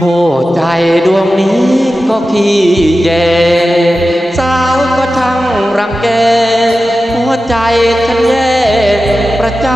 โอ้ใจดวงนี้ก็ขี้แย่สาวก็ช่างรังแก หัวใจฉันแย่ประจ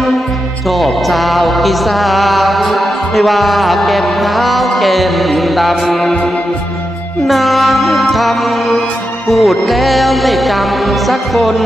ำชอบสาวกี่สาวไม่ว่าแก้มขาวแก้มดำน้ำคำพูดแล้วไม่จำสักคน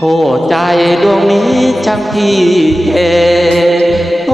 โอ้ใจดวงนี้ช่างที่แย่โ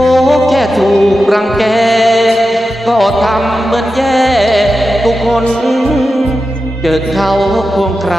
ย่ทุกคนเจอเขาควงใคร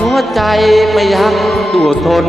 หัวใจไม่ยักตัวทน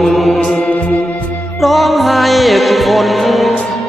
ร้องไห้ทุกคน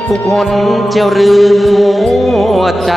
ทุกคนเจียวรือหัวใจ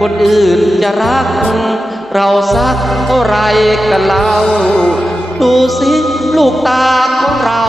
คนอื่นจะรัก เราสักเท่าไรกันเล่าดูสิ ลูกตาของเรา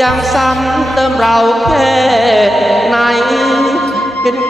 ยังซ้ำเติมเราแค่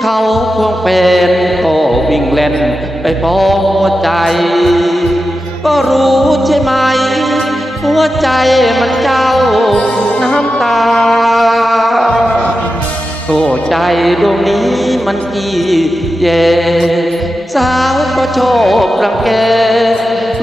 เขาควงเป็นก็วิ่งเล่นไปพอหัวใจ ก็รู้ใช่ไหม หัวใจมันเจ้าน้ำตาโอ้ใจดวงนี้มันกี่แย่สาวก็โชอบรังแก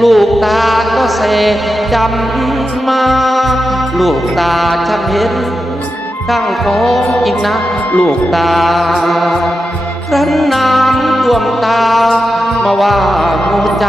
ลูกตาก็เสจำมา ลูกตาช่างเห็น ช่างฟ้องจริงนะลูกตาครั้นน้ำท่วมตา มาว่าหัวใจ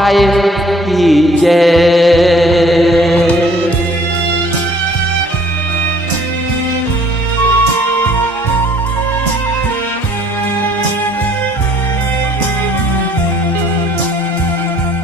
ที่แย่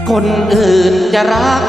คนอื่นจะรัก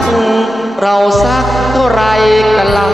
เราสักเท่าไรกันล่า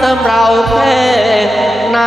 เติมเราแค่ไหน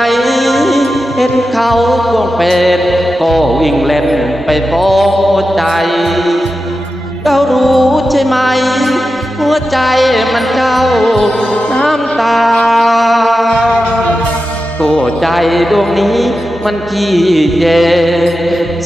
เห็นเขาควงเป็นก็วิ่งเล่นไปพอหัวใจเรารู้ใช่ไหม หัวใจมันเจ้าน้ำตาตัวใจดวงนี้มันขี้แย่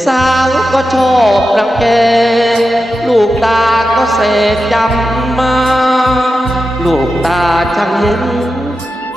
สาวก็ชอบรังแก ลูกตาก็เสกจำมา ลูกตาช่างเห็น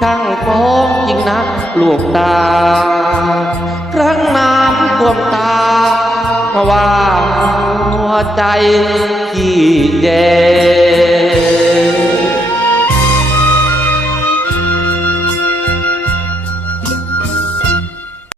ช่างฟ้องจริงนะลูกตา ครั้งน้ำท่วมตาเพราะว่าหัวใจขี้แย่